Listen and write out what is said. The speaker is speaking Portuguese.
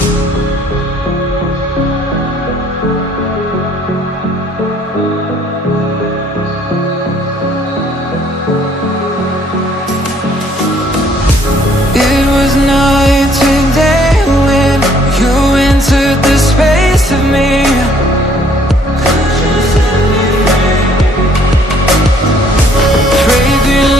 Música